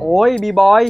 โอ้ยบีบอย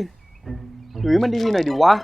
หรือมันดีๆหน่อยดิวะ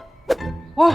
โอ้ย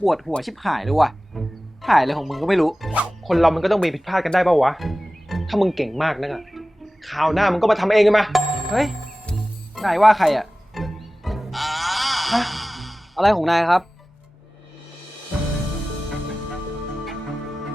ปวดหัวชิบหายเลยว่ะ ถ่ายอะไรของมึงก็ไม่รู้ คนเรามันก็ต้องมีผิดพลาดกันได้ป่าวะ ถ้ามึงเก่งมากนักอะคราวหน้ามึงก็มาทำเองกันมา เฮ้ย นายว่าใครอ่ะฮะอะไรของนายครับ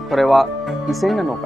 これは異性なのか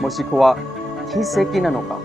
もしくは非正規なのか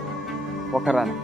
わからない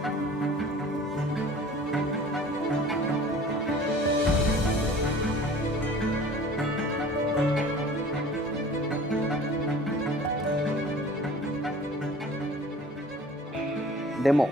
でも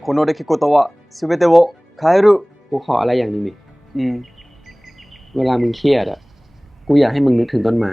この出来事は全てを変える กูขออะไรอย่างหนึงดิ อืม เวลามึงเครียดอ่ะ กูอยากให้มึงนึกถึงต้นไม้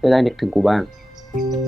จะได้นึกถึงกูบ้าง พ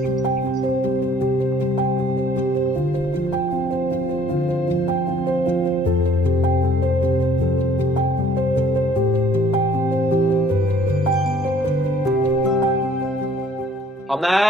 ร้อมนะ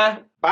ไป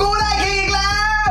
กูได้คิงอีกแล้ว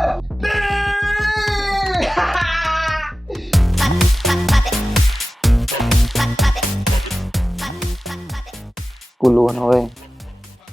กูรู้นะเว้ย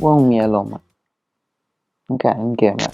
ว่ามึงมีอารมณ์อะตั้งแต่เล่นเกมอะ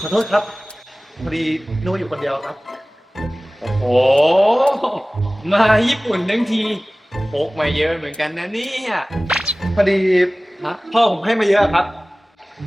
ขอโทษครับ พอดีโนอยู่คนเดียวครับ โอ้โห มาญี่ปุ่นทั้งทีพกมาเยอะเหมือนกันนะเนี่ยพอดีฮะพ่อผมให้มาเยอะครับ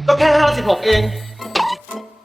ก็แค่ห้าสิบหกเอง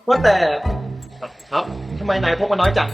ว่าแต่ครับทำไมนายพกมาน้อยจัง